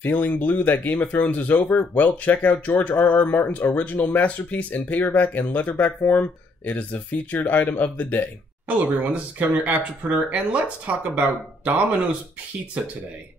Feeling blue that Game of Thrones is over? Well, check out George R. R. Martin's original masterpiece in paperback and leatherback form. It is the featured item of the day. Hello, everyone. This is Kevin, your Apptrepreneur, and let's talk about Domino's Pizza today.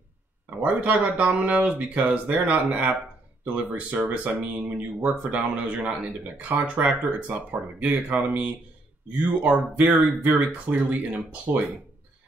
Now, why are we talking about Domino's? Because they're not an app delivery service. I mean, when you work for Domino's, you're not an independent contractor. It's not part of the gig economy. You are very, very clearly an employee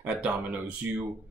at Domino's. You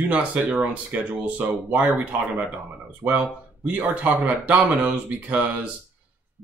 do not set your own schedule. So why are we talking about Domino's? Well, we are talking about Domino's because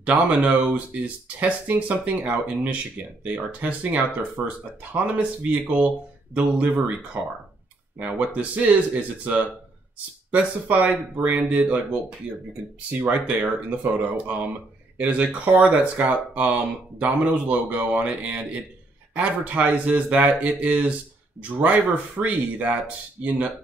Domino's is testing something out in Michigan. They are testing out their first autonomous vehicle delivery car. Now, what this is, is it's a specified branded, like, well, you, you can see right there in the photo. Um, it is a car that's got um, Domino's logo on it, and it advertises that it is driver free that you know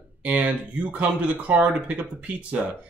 and you come to the car to pick up the pizza.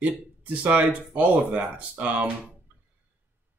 It decides all of that um,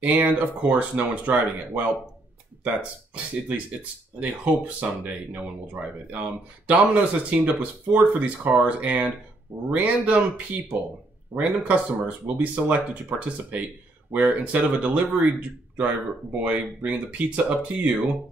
and of course no one's driving it. Well that's at least it's they hope someday no one will drive it. Um, domino's has teamed up with ford for these cars and random people random customers will be selected to participate where instead of a delivery driver boy bringing the pizza up to you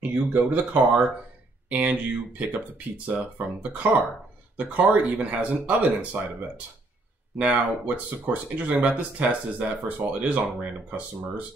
you go to the car and you pick up the pizza from the car. The car even has an oven inside of it. Now, what's of course interesting about this test is that, first of all, it is on random customers,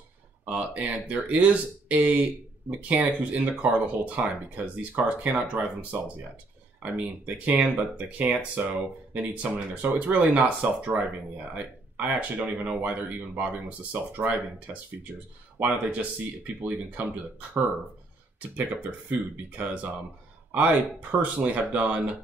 uh, and there is a mechanic who's in the car the whole time because these cars cannot drive themselves yet. I mean, they can, but they can't, so they need someone in there. So it's really not self-driving yet. I, I actually don't even know why they're even bothering with the self-driving test features. Why don't they just see if people even come to the curve? To pick up their food because um, I personally have done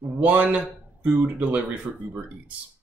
one food delivery for Uber Eats.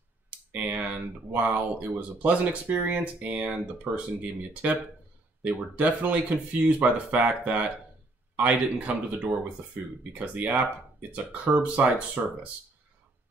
And while it was a pleasant experience and the person gave me a tip, they were definitely confused by the fact that I didn't come to the door with the food because the app, it's a curbside service.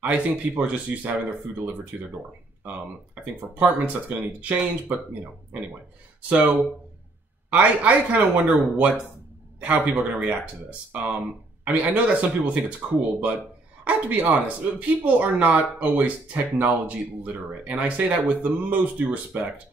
I think people are just used to having their food delivered to their door. Um, I think for apartments, that's going to need to change, but you know, anyway. So I, I kind of wonder what how people are going to react to this. Um, I mean, I know that some people think it's cool, but I have to be honest. People are not always technology literate, and I say that with the most due respect.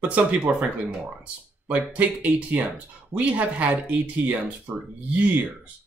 But some people are frankly morons. Like take ATMs. We have had ATMs for years,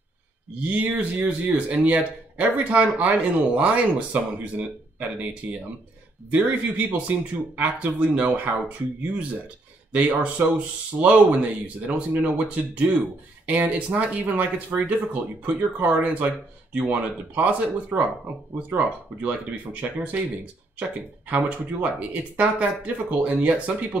years, years, years, and yet every time I'm in line with someone who's in at an ATM, very few people seem to actively know how to use it. They are so slow when they use it. They don't seem to know what to do. And it's not even like it's very difficult. You put your card in, it's like, do you want to deposit, withdraw? Oh, withdraw. Would you like it to be from checking or savings? Checking. How much would you like? It's not that difficult, and yet some people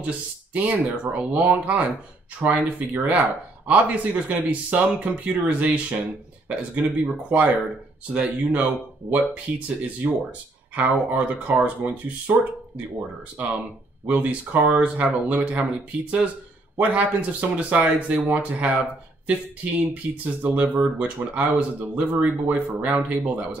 just stand there for a long time trying to figure it out. Obviously, there's going to be some computerization that is going to be required so that you know what pizza is yours. How are the cars going to sort the orders? Um, will these cars have a limit to how many pizzas? What happens if someone decides they want to have 15 pizzas delivered, which when I was a delivery boy for Roundtable, that was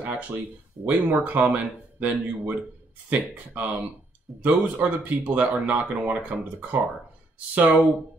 actually way more common than you would think. Um, those are the people that are not going to want to come to the car. So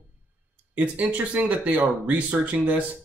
it's interesting that they are researching this.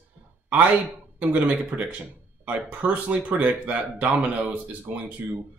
I am going to make a prediction. I personally predict that Domino's is going to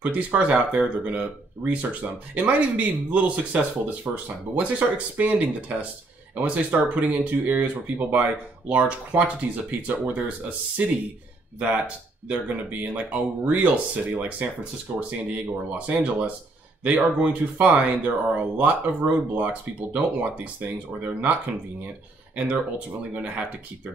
put these cars out there. They're going to research them. It might even be a little successful this first time, but once they start expanding the test, and once they start putting into areas where people buy large quantities of pizza, or there's a city that they're going to be in, like a real city like San Francisco or San Diego or Los Angeles, they are going to find there are a lot of roadblocks. People don't want these things, or they're not convenient, and they're ultimately going to have to keep their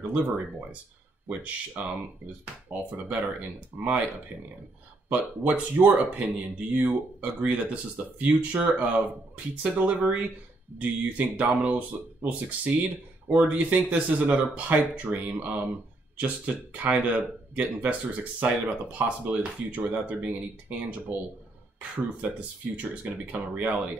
delivery boys, which um, is all for the better, in my opinion. But what's your opinion? Do you agree that this is the future of pizza delivery? do you think Domino's will succeed, or do you think this is another pipe dream, um, just to kind of get investors excited about the possibility of the future without there being any tangible proof that this future is going to become a reality?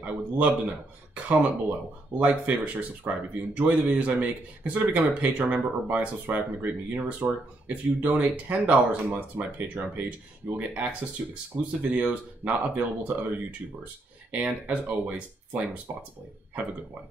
I would love to know. Comment below, like, favorite, share, subscribe. If you enjoy the videos I make, consider becoming a Patreon member or buying some subscribe from the Great Media Universe store. If you donate $10 a month to my Patreon page, you will get access to exclusive videos not available to other YouTubers. And as always, flame responsibly. Have a good one.